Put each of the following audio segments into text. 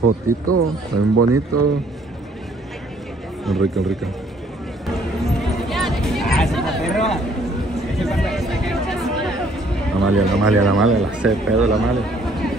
Fotito, bien bonito. Enrique, Enrique. Amalia, la Amalia, la Amalia, la sé, pedo, la Amalia.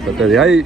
Vete de ahí.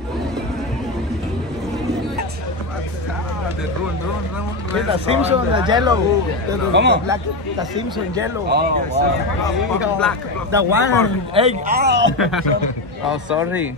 The Simpson, the yellow. The, the, the black, the Simpson yellow. Oh, wow. black. The one. Hey, ah. Oh, sorry.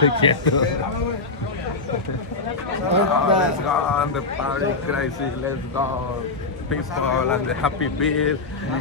Se quieto. Let's go on the party crazy, let's go. People and the happy beer,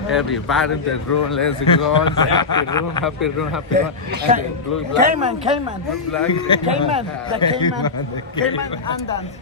everybody in the room, let's go the happy room, happy room, happy room. And the blue black, Cayman, Cayman. black. Cayman, the Cayman. Cayman and dance.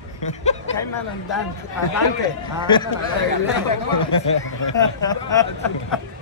Cayman and dance. Andante.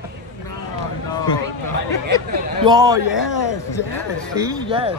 Oh, yes, yes, yes.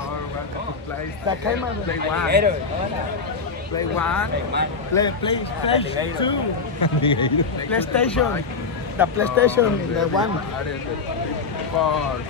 The Cayman. play one, play one. Play, play, play two. PlayStation. The PlayStation, the ah, one. Four.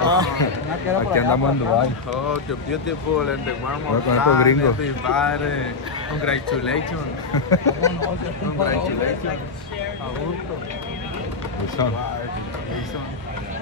Ah. Aquí andamos en Dubai. Oh, you're beautiful and the one more Voy con estos time, gringos. everybody. Congratulations. Congratulations. Eso.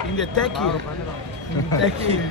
In the techie. In the techie.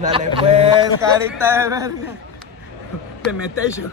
Dale pues, carita de verga. Temptation.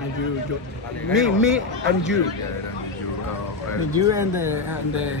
and you, you. Me, me, and you. And you and the and the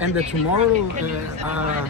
and the tomorrow uh, uh,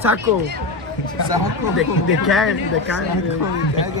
taco. The, the can, the can.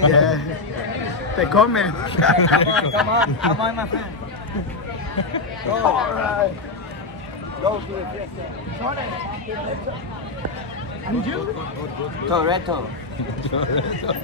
Yeah. Te come. Come on, come on, my friend. All right. Anju? Toretto. Toretto.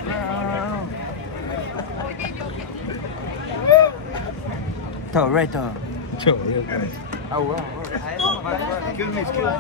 Toretto. Oh, wow. Excuse me, excuse me.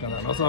Canaloso.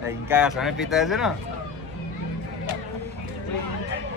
Hey, guys, trying to beat that, isn't it?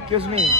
Excuse me.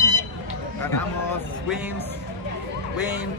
Ganamos, wins. Wins,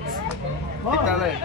Quítale.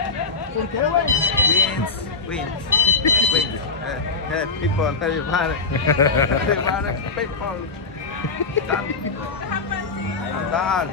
¿Por qué, güey? wins, wins, wins. Eh, eh, people, everybody, everybody, people. Dan. Andar.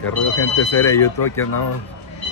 Qué rollo gente seria de YouTube. Aquí andamos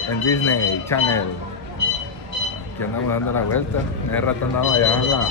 en Disney Channel. Aquí andamos dando la vuelta. Hace rato andamos allá en la,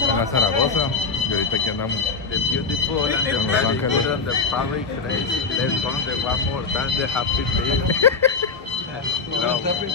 en la Zaragoza. Y ahorita aquí andamos. The beautiful and the very good and the probably crazy. Let's go the one more time, the happy beer. No. Happy.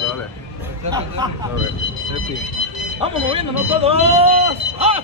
Vamos moviéndonos todos. ¡Ah.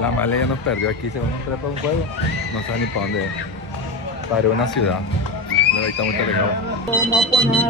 La Male ya nos perdió aquí. Se nos trepa un juego. No sabe ni para dónde. Para una ciudad. Pero ahí está muy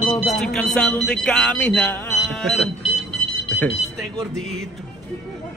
rodar. Estoy cansado de caminar. Este gordito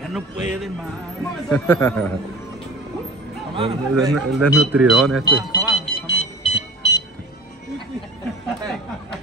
ya no puede más. El, el- el desnutridón este.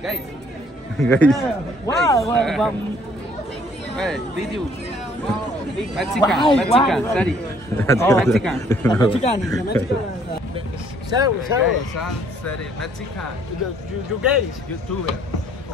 Guys, Guys. Guau, guau, guau. hey, video. Why, Mexican, Mexican, sorry. Oh, Mexican. Mexican, Mexican. Hey, zero. son, Seri, Mexican, You, you, you gays. YouTuber.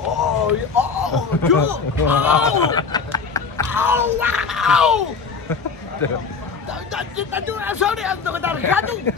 Oh, oh, you. Oh, oh, wow. I'm not gonna cut you.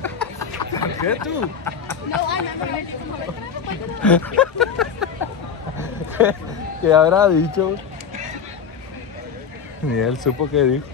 ¿Qué habrá dicho? Ni él supo qué dijo.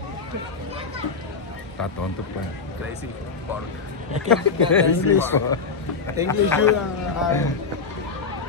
Está tonto, pues. Crazy pork. English, English, you uh,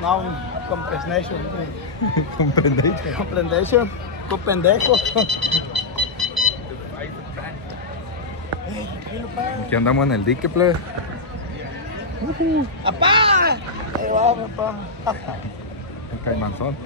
now comprehension, ¿Comprendéis? comprehension, con pendejo. Aquí andamos en el dique, plebe. ¡Apá! Ahí va, papá. El caimanzón.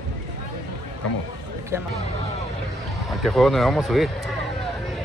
¿Cómo? ¿A qué juego nos vamos a subir?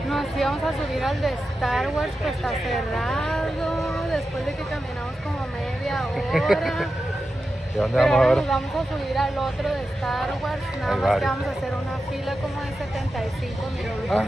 Nos íbamos a subir al de Star Wars que está cerrado después de que caminamos como media hora. ¿Y dónde Pero vamos ahora vamos a subir al otro de Star Wars. Nada Hay más que vamos a hacer una fila como de 75 minutos. Ah.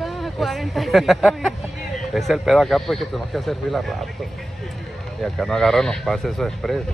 Ah, 45 minutos. Es el pedo acá pues que tenemos que hacer fila rato. Y acá no agarran los pases esos express.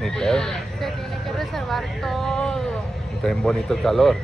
Ni pedo. Se tiene que reservar todo. Está bien bonito el calor.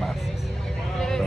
Más.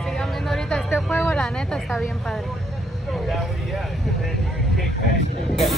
Sigan viendo ahorita este juego, la neta está bien padre.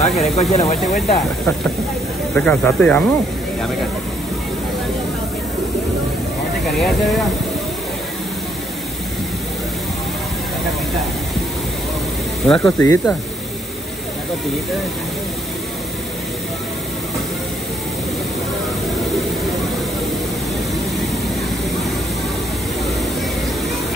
¿Va a querer coche la vuelta y vuelta? ¿Te cansaste ya, no? Ya me cansé. ¿Cómo te cargaste, vea? Unas costillitas. Una costillita de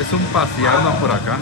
Es un pasearnos por acá.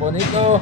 Bonito.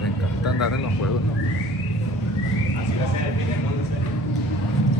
Me encanta andar en los juegos, ¿no?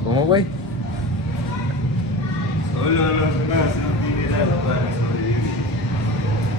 ¿Cómo, güey?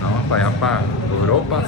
Vamos para allá, para Europas.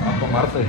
Vamos para Marte.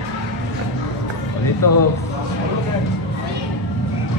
Bonito.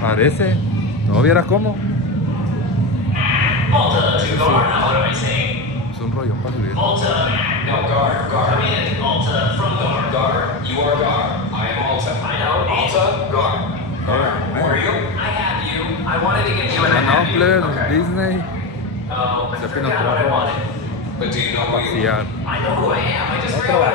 Parece. ¿No vieras cómo? Es un rollo para subir.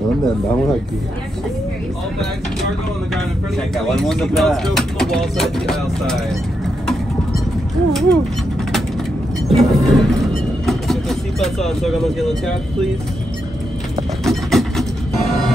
¿Dónde andamos aquí? On the one the. Woo. Put the seatbelts on so I got please.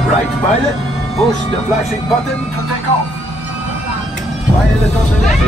Right, pilot. Push the flashing button to take off. Pilot on the left.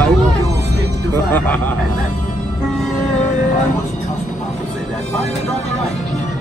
Hold your stick to fly right and left. I was just about to say that. Pilot on the right.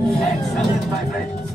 Excellent, my friends.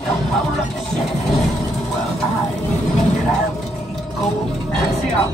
Now power up the ship. Well, I can have go axial.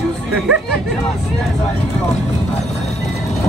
You see, just as I thought, my friend.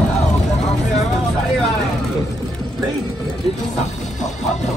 Now the systems are ready. It's something for Pablo.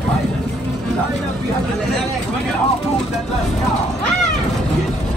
Pilots, line up behind the next bring it harpoon that last car.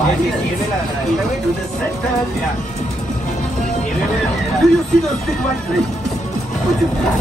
Do you see those big white plates? Put it back.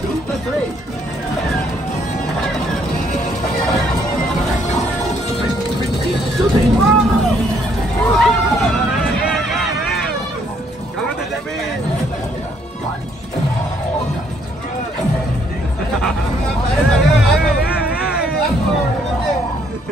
Shoot the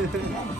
Thank you.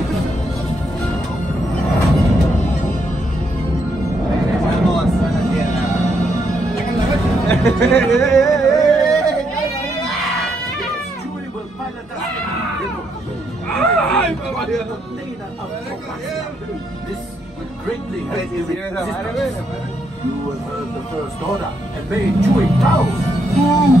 made Chewie proud. Hmm.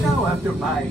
Now, after my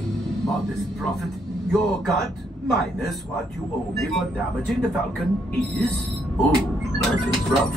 modest profit, your cut minus what you owe me for damaging the Falcon is. Oh, that is rough.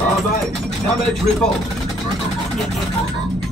All right, damage report.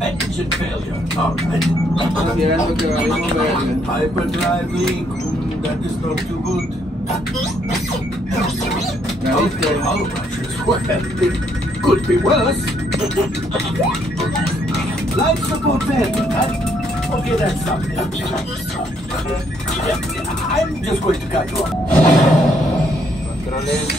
Engine failure. All right. Hyperdrive leak. That is not too good. Okay, hull pressures. Well, it could be worse. Life support failure. huh? Okay, that's something. I'm just going to cut you off.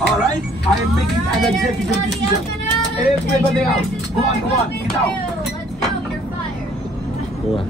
All right, I am making an executive decision. Everybody out. Go on, go on, get out. Uah.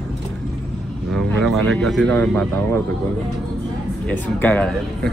No, una manera casi nos matamos, ¿te acuerdas? Es un cagadero. Que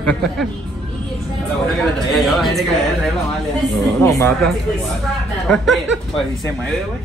traía yo, la gente que le trae la mala. No, nos mata. Pues si se mueve, güey.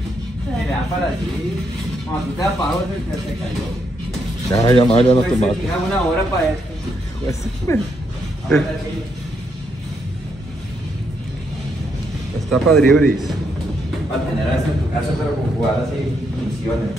Le da para allí. Cuando tú te apagas, se se cayó. Ya, ya Mario nos Pues, tomate. fija una hora para esto. Pues, Está padribris. Para tener eso en tu casa, pero con jugar así misiones.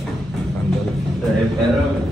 Te perro, güey.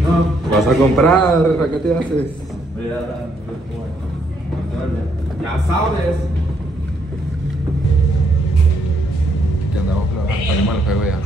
No. ¿Vas a comprar? ¿A qué te haces? Voy a dar. Ya sabes. Que andamos, salimos al juego ya.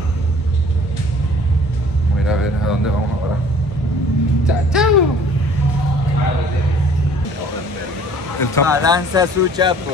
Vamos a ir a ver a dónde vamos ahora. Chao, chao. El chapo. Avanza su chapo.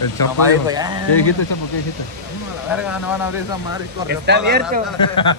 El chapo. Mamá dijo, dijo, ya. ¿Qué dijiste, chapo? ¿Qué dijiste? Verga, no van a abrir esa madre. corre Está la abierto.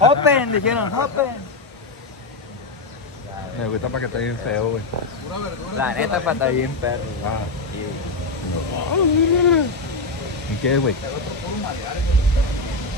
Open, dijeron, open. Me gusta para que esté bien feo, güey. La neta, para estar bien perro. ¿Y qué, güey?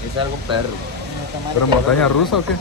Es algo perro. ¿Pero montaña rusa o qué?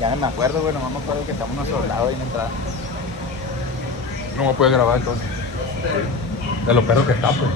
Ya no me acuerdo, güey, nomás me acuerdo que estamos unos soldados ahí en la entrada. No me puedes grabar entonces. De los perros que está, pues.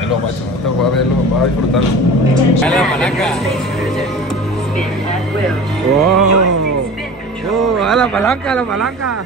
Es lo macho, no te voy a verlo, voy a disfrutarlo. la palanca. ¡Oh! ¡Oh! ¡A la palanca, a la palanca!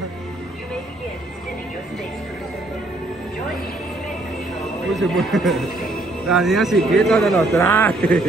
Uy, se puede- La niña chiquita de los trajes.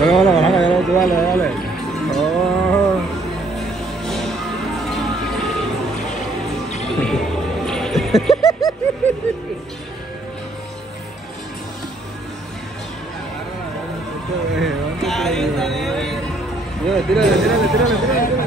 Ya lo tú dale, dale. Oh. Tírale, tírale, tírale, tírale, tírale,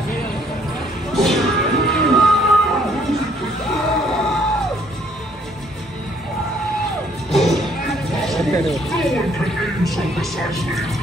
pero...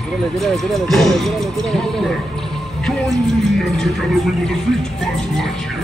Tírale, tírale, tírale, tírale, tírale, tírale, tírale. Join me and together we will defeat Buzz Lightyear.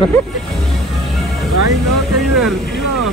Ay, no, qué divertido.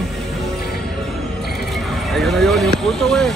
Ay, no llevo ni un punto, güey.